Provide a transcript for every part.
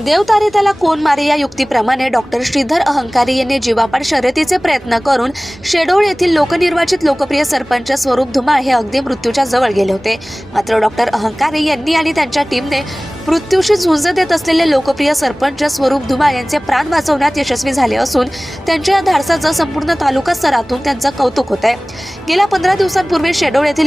देवतारे त्याला कोण मारे या युक्तीप्रमाणे डॉक्टर श्रीधर अहंकारी यांनी जीवापाड शर्यतीचे प्रयत्न करून शेडोळ येथील लोकनिर्वाचित लोकप्रिय सरपंच स्वरूप धुमाळ हे अगदी मृत्यूच्या जवळ गेले होते. मात्र डॉक्टर अहंकारी यांनी आणि त्यांच्या टीमने मृत्यूशी झुंज देत असलेले लोकप्रिय सरपंच स्वरूप धुमाळ यांचे प्राण वाचवण्यात यशस्वी झाले असून त्यांच्या या धाडसाचं संपूर्ण तालुका स्तरातून त्यांचं कौतुक होत आहे गेल्या पंधरा दिवसांपूर्वी शेडोळ येथील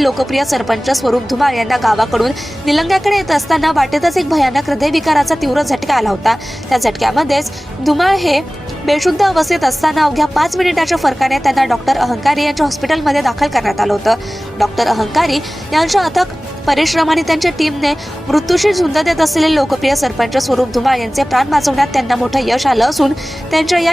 लोकप्रिय सरपंच स्वरूप धुमाळ यांना गावाकडून निलंग्याकडे येत असताना वाटेतच एक भयानक हृदयविकाराचा तीव्र झटका आला होता. त्या झटक्यामध्येच धुमाळ हे बेशुद्ध अवस्थेत असताना अवघ्या पाच मिनिटाच्या फरकाने त्यांना डॉक्टर अहंकारी यांच्या हॉस्पिटलमध्ये दाखल करण्यात आलं होतं. डॉक्टर अहंकारी यांच्या अथक परिश्रम आणि त्यांच्या टीमने मृत्यूशी झुंज देत असलेले लोकप्रिय सरपंच स्वरूप धुमाळ यांचे प्राण वाचवण्यात त्यांना मोठं यश आलं असून त्यांच्या या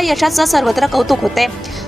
यशाचं सर्वत्र कौतुक होते.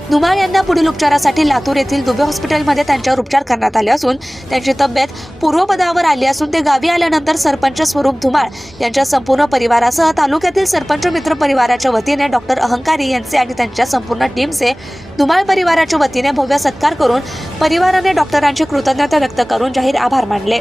धुमाळ यांना पुढील उपचारासाठी लातूर येथील दुबे हॉस्पिटलमध्ये त्यांच्यावर उपचार करण्यात आले असून त्यांची तब्येत पूर्वपदावर आली असून ते गावी आल्यानंतर सरपंच स्वरूप धुमाळ यांच्या संपूर्ण परिवारासह तालुक्यातील सरपंच मित्र परिवाराच्या वतीने डॉक्टर अहंकारी यांचे आणि त्यांच्या संपूर्ण टीमचे धुमाळ परिवाराच्या वतीने भव्य सत्कार करून परिवाराने डॉक्टरांची कृतज्ञता व्यक्त करून जाहीर आभार मानले.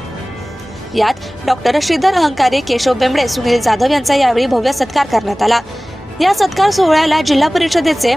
यात डॉक्टर श्रीधर अहंकारी केशव बेंबडे सुनील जाधव यांचा यावेळी भव्य सत्कार करण्यात आला. या सत्कार सोहळ्याला जिल्हा परिषदेचे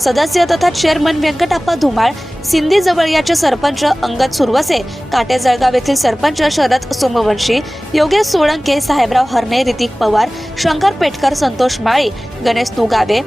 सदस्य तथा चेअरमन व्यंकटाप्पा धुमाळ सिंधी जवळयाचे सरपंच अंगद सुरवसे काटे जळगाव येथील सरपंच शरद सोमवंशी योगेश सोळंके साहेबराव हरणे ऋतिक पवार शंकर पेटकर संतोष माळी गणेश तुगावे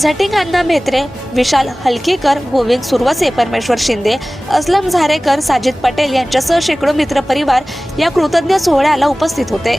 झटिंग अण्णा मेत्रे विशाल हलकीकर गोविंद सुरवसे परमेश्वर शिंदे असलम झारेकर साजिद पटेल यांच्यासह शेकडो मित्र परिवार या कृतज्ञ सोहळ्याला उपस्थित होते.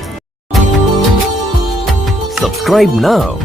Subscribe now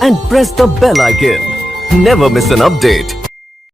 and press the bell icon never miss an update